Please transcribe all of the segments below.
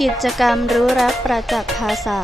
กิจกรรมรู้รักประจักษ์ภาษา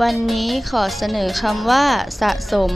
วันนี้ขอเสนอคำว่า สะสม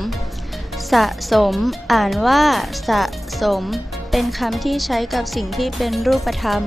สะสม อ่านว่า สะสม เป็นคำที่ใช้กับสิ่งที่เป็นรูปธรรม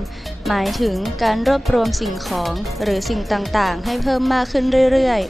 หมายถึงการรวบรวมสิ่งของหรือสิ่งต่างๆ ให้เพิ่มมากขึ้นเรื่อย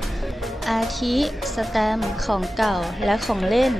ๆ อาทิ สแตม ของเก่าและของเล่น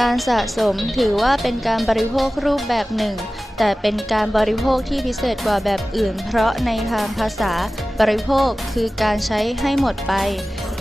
การสะสมถือว่าเป็นการบริโภครูปแบบหนึ่ง แต่เป็นการบริโภคที่พิเศษกว่าแบบอื่น เพราะในทางภาษาบริโภคคือการใช้ให้หมดไป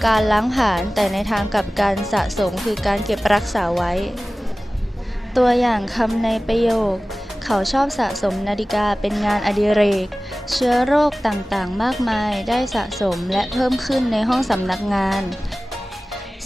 การล้างผ่านแต่ในทางกับการสะสมคือการเก็บรักษาไว้ ตัวอย่างคำในประโยค เขาชอบสะสมนาฬิกาเป็นงานอดิเรก เชื้อโรคต่างๆ มากมายได้สะสมและเพิ่มขึ้นในห้องสำนักงาน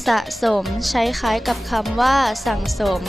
สะสม ใช้คล้ายกับคำว่า สั่งสม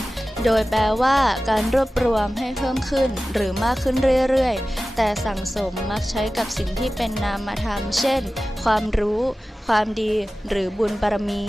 โดยแปลว่า การรวบรวมให้เพิ่มขึ้น หรือมากขึ้นเรื่อยๆ แต่สั่งสมมักใช้กับสิ่งที่เป็นนามธรรม เช่น ความรู้ ความดี หรือบุญบารมี